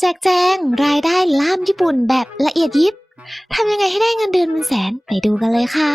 แจกแจงรายได้ล่ามญี่ปุ่นแบบละเอียดยิบ ทำยังไงให้ได้เงินเดือนเป็นแสนไปดูกันเลยค่ะ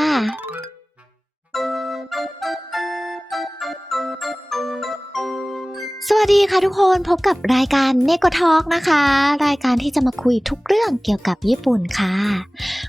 สวัสดีค่ะทุกคนพบกับรายการเนโกทอกนะคะ รายการที่จะมาคุยทุกเรื่องเกี่ยวกับญี่ปุ่นค่ะ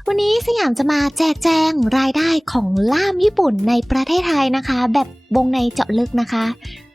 วันนี้สยามจะมาแจกแจงรายได้ของล่ามญี่ปุ่นในประเทศไทยนะคะ แบบวงในเจาะลึกนะคะ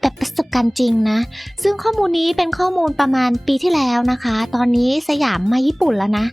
แบบประสบการณ์จริงนะ ซึ่งข้อมูลนี้เป็นข้อมูลประมาณปีที่แล้วนะคะ ตอนนี้สยามมาญี่ปุ่นแล้วนะ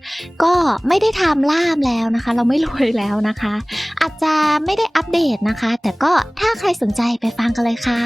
ก็ไม่ได้ทำล่ามแล้วนะคะ เราไม่รวยแล้วนะคะ อาจจะไม่ได้อัปเดตนะคะ แต่ก็ถ้าใครสนใจไปฟังกันเลยค่ะ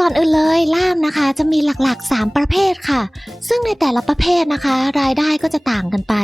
ก่อนอื่นเลยล่ามนะคะจะมีหลักๆ 3 ประเภทค่ะ ซึ่งในแต่ละประเภทนะคะ รายได้ก็จะต่างกันไป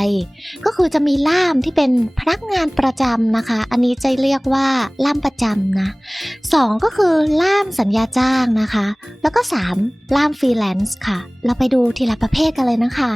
ก็คือจะมีล่ามที่เป็นพนักงานประจำนะคะ อันนี้จะเรียกว่าล่ามประจำนะ2ก็คือล่ามสัญญาจ้างนะคะ แล้วก็ 3 ล่ามฟรีแลนซ์ค่ะ เราไปดูทีละประเภทกันเลยนะคะ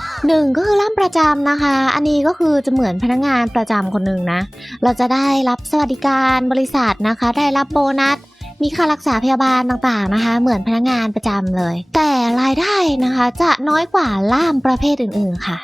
1 ก็คือล่ามประจำนะคะ อันนี้ก็คือจะเหมือนพนักงานประจำคนหนึ่งนะเราจะได้รับสวัสดิการบริษัทนะคะ ได้รับโบนัส มีค่ารักษาพยาบาลต่างๆนะคะ เหมือนพนักงานประจำเลย แต่รายได้นะคะจะน้อยกว่าล่ามประเภทอื่นๆค่ะ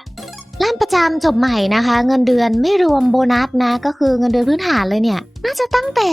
ล่ามประจำจบใหม่นะคะ เงินเดือนไม่รวมโบนัสนะ ก็คือเงินเดือนพื้นฐานเลยเนี่ย น่าจะตั้งแต่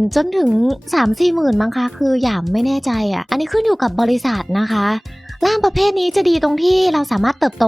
20,000จนถึง3-4หมื่นมั้งคะ คือหยามไม่แน่ใจอะ่ะ อันนี้ขึ้นอยู่กับบริษัทนะคะล่ามประเภทนี้จะดีตรงที่เราสามารถเติบโต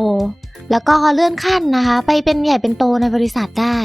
แล้วก็เลื่อนขั้นนะคะ ไปเป็นใหญ่เป็นโตในบริษัทได้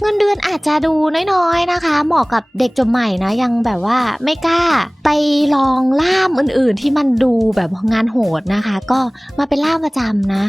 เงินเดือนอาจจะดูน้อยๆนะคะ เหมาะกับเด็กจบใหม่นะยังแบบว่าไม่กล้า ไปลองล่ามอื่นๆ ที่มันดูแบบงานโหดนะคะ ก็มาเป็นล่ามประจำนะ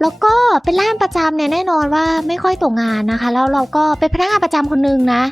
แล้วก็เป็นล่ามประจำเนี่ยแน่นอนว่าไม่ค่อยตกงานนะคะ แล้วเราก็เป็นพนักงานประจำคนนึงนะ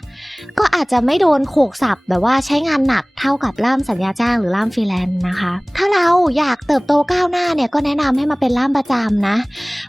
ก็อาจจะไม่โดนโขกสับแบบว่าใช้งานหนักเท่ากับล่ามสัญญาจ้างหรือล่ามฟรีแลนซ์นะคะ ถ้าเราอยากเติบโตก้าวหน้าเนี่ยก็แนะนำให้มาเป็นล่ามประจำนะ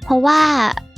เพราะว่า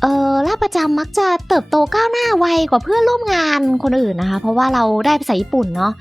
เออล่ามประจำมักจะเติบโตก้าวหน้าไวกว่าเพื่อนร่วมงานคนอื่นนะคะ เพราะว่าเราได้ภาษาญี่ปุ่นเนาะ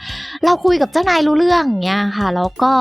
เราคุยกับเจ้านายรู้เรื่องอย่างเงี้ยค่ะแล้วก็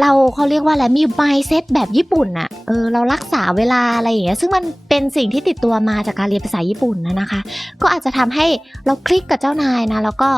เราเขาเรียกว่าอะไรมี mindset แบบญี่ปุ่นอะเออเรารักษาเวลาอะไรอย่างเงี้ยซึ่งมันเป็นสิ่งที่ติดตัวมาจากการเรียนภาษาญี่ปุ่นนะนะคะ ก็อาจจะทำให้เราคลิกกับเจ้านายนะแล้วก็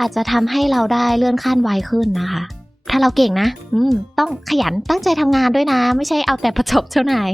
อาจจะทำให้เราได้เลื่อนขั้นไวขึ้นนะคะ ถ้าเราเก่งนะ อืมต้องขยันตั้งใจทำงานด้วยนะ ไม่ใช่เอาแต่ประจบเจ้านาย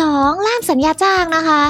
สองล่ามสัญญาจ้างนะคะ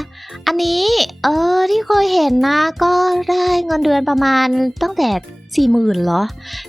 อันนี้เออที่เคยเห็นนะ ก็ได้เงินเดือนประมาณตั้งแต่ สี่หมื่นเหรอ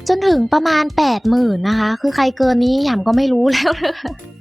จนถึงประมาณ8ปดหมื่นนะคะ คือใครเกินนี้หยำก็ไม่รู้แล้ว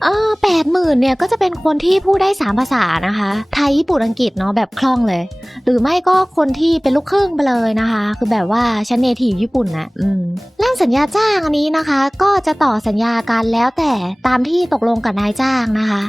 เออแปดหมื่นเนี่ยก็จะเป็นคนที่พูดได้สามภาษานะคะ ไทยญี่ปุ่นอังกฤษเนาะแบบคล่องเลย หรือไม่ก็คนที่เป็นลูกครึ่งไปเลยนะคะ คือแบบว่าฉันเนทีฟญี่ปุ่นนะอืมเรื่องสัญญาจ้างอันนี้นะคะ ก็จะต่อสัญญากันแล้วแต่ตามที่ตกลงกับนายจ้างนะคะ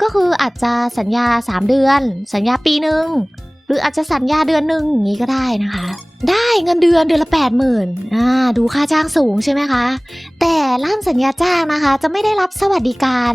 ก็คืออาจจะสัญญา 3 เดือน สัญญาปีหนึ่งหรืออาจจะสัญญาเดือนหนึ่งอย่างนี้ก็ได้นะคะ ได้เงินเดือนเดือนละ8 0 0 0 0อ่าดูค่าจ้างสูงใช่ไหมคะ แต่ล่ามสัญญาจ้างนะคะ จะไม่ได้รับสวัสดิการ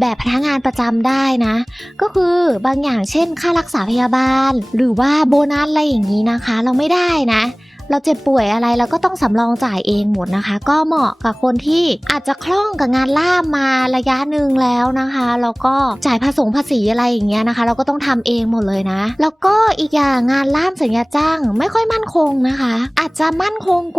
แบบพนักงานประจำได้นะ ก็คือบางอย่างเช่น ค่ารักษาพยาบาล หรือว่าโบนัสอะไรอย่างนี้นะคะ เราไม่ได้นะเราเจ็บป่วยอะไรเราก็ต้องสำรองจ่ายเองหมดนะคะ ก็เหมาะกับคนที่อาจจะคล่องกับงานล่ามมาระยะหนึ่งแล้วนะคะแล้วก็จ่ายภาษีภาษีอะไรอย่างเงี้ยนะคะ เราก็ต้องทำเองหมดเลยนะ แล้วก็อีกอย่างงานล่ามสัญญาจ้างไม่ค่อยมั่นคงนะคะ อาจจะมั่นคงก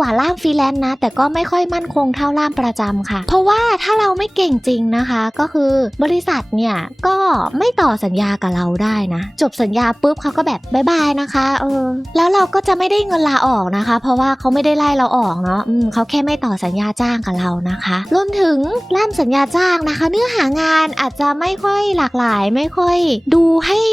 ว่าล่ามฟรีแลนซ์นะ แต่ก็ไม่ค่อยมั่นคงเท่าล่ามประจำค่ะ เพราะว่าถ้าเราไม่เก่งจริงนะคะ ก็คือบริษัทเนี่ยก็ไม่ต่อสัญญากับเราได้นะ จบสัญญาปุ๊บเขาก็แบบบายบายนะคะเออแล้วเราก็จะไม่ได้เงินลาออกนะคะ เพราะว่าเขาไม่ได้ไล่เราออกเนาะเขาแค่ไม่ต่อสัญญาจ้างกับเรานะคะรวมถึงล่ามสัญญาจ้างนะคะ เนื้อหางานอาจจะไม่ค่อยหลากหลาย ไม่ค่อย ดูให้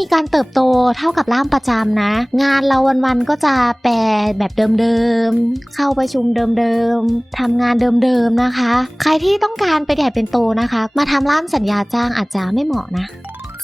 มีการเติบโตเท่ากับล่ามประจำนะ งานเราวันๆก็จะแปลแบบเดิมๆเข้าประชุมเดิมๆทำงานเดิมๆนะคะ ใครที่ต้องการไปใหญ่เป็นโตนะคะ มาทำล่ามสัญญาจ้างอาจจะไม่เหมาะนะ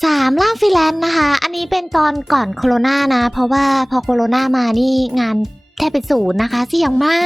สามล่ามฟรีแลนซ์นะคะ อันนี้เป็นตอนก่อนโควิดนะ เพราะว่าพอโควิดมานี่งาน แทบเป็นศูนย์นะคะเสี่ยงมา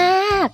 ก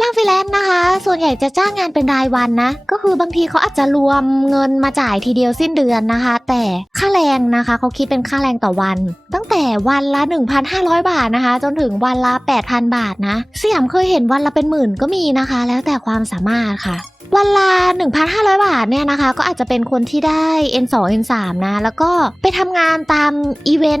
ล่ามฟรีแลนซ์นะคะ ส่วนใหญ่จะจ้างงานเป็นรายวันนะ ก็คือบางทีเขาอาจจะรวมเงินมาจ่ายทีเดียวสิ้นเดือนนะคะ แต่ค่าแรงนะคะเขาคิดเป็นค่าแรงต่อวัน ตั้งแต่วันละ 1,500 บาทนะคะ จนถึงวันละ 8,000 บาทนะเสี่ยมเคยเห็นวันละเป็นหมื่นก็มีนะคะ แล้วแต่ความสามารถค่ะวันละ 1,500 บาทเนี่ยนะคะ ก็อาจจะเป็นคนที่ได้ N2 N3 นะ แล้วก็ไปทำงานตามอีเวน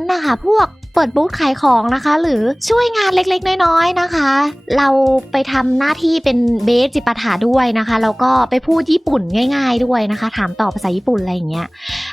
ต์นะคะ พวก ปเปิดบูธขายของนะคะ หรือช่วยงานเล็กๆ น้อยๆนะคะ เราไปทำหน้าที่เป็นเบสจิปาถาด้วยนะคะแล้วก็ไปพูดญี่ปุ่นง่าย ๆ ด้วยนะคะ ถามตอบภาษาญี่ปุ่นอะไรอย่างเงี้ย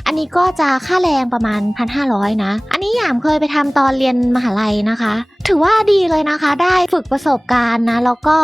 อันนี้ก็จะค่าแรงประมาณ 1,500 นะ อันนี้หยามเคยไปทำตอนเรียนมหาลัยนะคะ ถือว่าดีเลยนะคะ ได้ฝึกประสบการณ์นะแล้วก็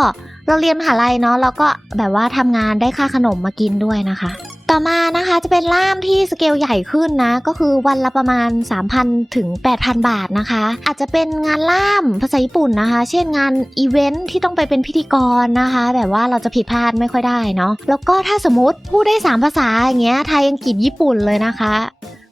เราเรียนมหาลัยเนาะแล้วก็แบบว่าทำงานได้ค่าขนมมากินด้วยนะคะ ต่อมานะคะจะเป็นล่ามที่สเกลใหญ่ขึ้นนะ ก็คือวันละประมาณ 3,000 ถึง 8,000 บาทนะคะ อาจจะเป็นงานล่ามภาษาญี่ปุ่นนะคะ เช่นงานอีเวนท์ที่ต้องไปเป็นพิธีกรนะคะ แบบว่าเราจะผิดพลาดไม่ค่อยได้เนาะแล้วก็ถ้าสมมติพูดได้ 3 ภาษาอย่างเงี้ยไทยอังกฤษญี่ปุ่นเลยนะคะ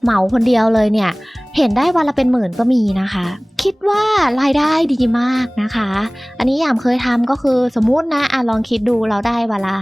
เหมาคนเดียวเลยเนี่ย เห็นได้วันละเป็นหมื่นก็มีนะคะคิดว่ารายได้ดีมากนะคะ อันนี้ยามเคยทำก็คือสมมุตินะอะลองคิดดูเราได้วันละ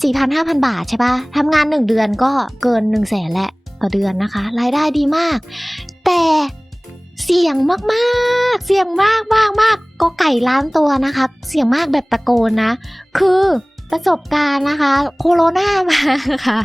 4,000-5,000 บาทใช่ปะทำงาน 1 เดือนก็เกิน 1 0 0 0 0แสนแหละต่อเดือนนะคะ รายได้ดีมาก แต่เสี่ยงมากๆ เสี่ยงมากมากมากก็ไก่ล้านตัวนะคะ เสี่ยงมากแบบตะโกนนะ คือประสบการณ์นะคะ โคโรนามาค่ะ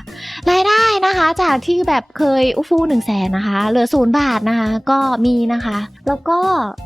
รายได้นะคะ จากที่แบบเคยอุฟูหนึ่งแสนนะคะ เหลือศูนย์บาทนะคะ ก็มีนะคะ แล้วก็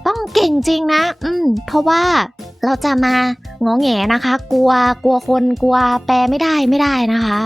ต้องเก่งจริงนะ อืม เพราะว่าเราจะมา งอแงนะคะ กลัวกลัวคนกลัวแปลไม่ได้ไม่ได้นะคะ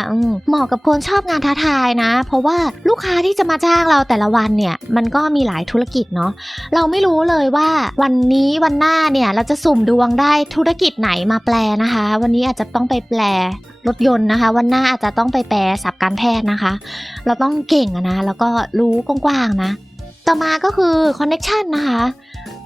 เหมาะกับคนชอบงานท้าทายนะ เพราะว่าลูกค้าที่จะมาจ้างเราแต่ละวันเนี่ยมันก็มีหลายธุรกิจเนาะเราไม่รู้เลยว่าวันนี้วันหน้าเนี่ยเราจะสุ่มดวงได้ธุรกิจไหนมาแปลนะคะ วันนี้อาจจะต้องไปแปลรถยนต์นะคะ วันหน้าอาจจะต้องไปแปลศัพท์การแพทย์นะคะ เราต้องเก่งนะแล้วก็รู้กว้างๆนะ ต่อมาก็คือคอนเน็ชันนะคะ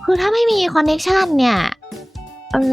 คือถ้าไม่มีคอนเน็ชันเนี่ย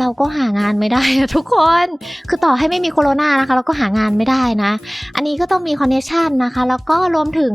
เราก็หางานไม่ได้อะทุกคน คือต่อให้ไม่มีโควิดนะคะ เราก็หางานไม่ได้นะ อันนี้ก็ต้องมีคอนเนคชันนะคะ แล้วก็รวมถึง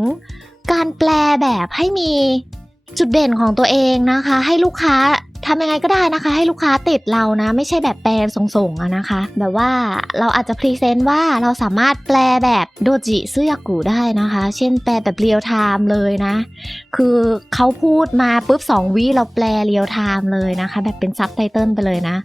การแปลแบบให้มีจุดเด่นของตัวเองนะคะ ให้ลูกค้า ทำยังไงก็ได้นะคะ ให้ลูกค้าติดเรานะ ไม่ใช่แบบแปลส่งๆอะนะคะ แบบว่าเราอาจจะพรีเซนต์ว่าเราสามารถแปลแบบโดจิซึยากุได้นะคะ เช่นแปลแบบเรียลไทม์เลยนะ คือเขาพูดมาปุ๊บ2วิเราแปลเรียลไทม์เลยนะคะ แบบเป็นซับไตเติลไปเลยนะ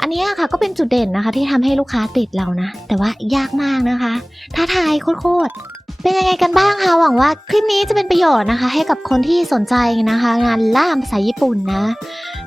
อันนี้ค่ะก็เป็นจุดเด่นนะคะที่ทำให้ลูกค้าติดเรานะ แต่ว่ายากมากนะคะ ท้าทายโคตร เป็นยังไงกันบ้างคะหวังว่าคลิปนี้จะเป็นประโยชน์นะคะ ให้กับคนที่สนใจนะคะ งานล่ามภาษาญี่ปุ่นนะ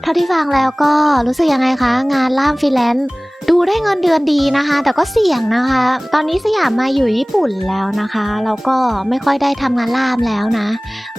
เท่าที่ฟังแล้วก็รู้สึกยังไงคะ งานล่ามฟรีแลนซ์ดูได้เงินเดือนดีนะคะ แต่ก็เสี่ยงนะคะ ตอนนี้สยามมาอยู่ญี่ปุ่นแล้วนะคะแล้วก็ไม่ค่อยได้ทำงานล่ามแล้วนะ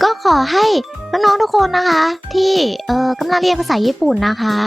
ก็ขอให้น้องๆทุกคนนะคะ ที่เออกำลังเรียนภาษาญี่ปุ่นนะคะ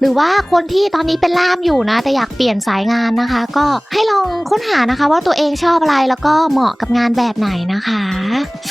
หรือว่าคนที่ตอนนี้เป็นล่ามอยู่นะ แต่อยากเปลี่ยนสายงานนะคะ ก็ให้ลองค้นหานะคะ ว่าตัวเองชอบอะไรแล้วก็เหมาะกับงานแบบไหนนะคะ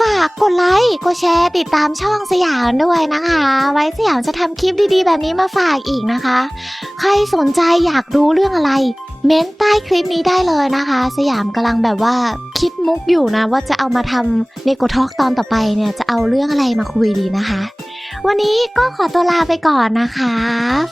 ฝากกดไลค์กดแชร์ติดตามช่องสยามด้วยนะคะ ไว้สยามจะทำคลิปดีๆ แบบนี้มาฝากอีกนะคะ ใครสนใจอยากรู้เรื่องอะไร เม้นใต้คลิปนี้ได้เลยนะคะ สยามกำลังแบบว่าคิดมุกอยู่นะ ว่าจะเอามาทำในโกทอกตอนต่อไปเนี่ยจะเอาเรื่องอะไรมาคุยดีนะคะ วันนี้ก็ขอตัวลาไปก่อนนะคะ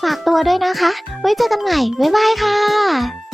ฝากตัวด้วยนะคะ ไว้เจอกันใหม่ บ๊ายบายค่ะ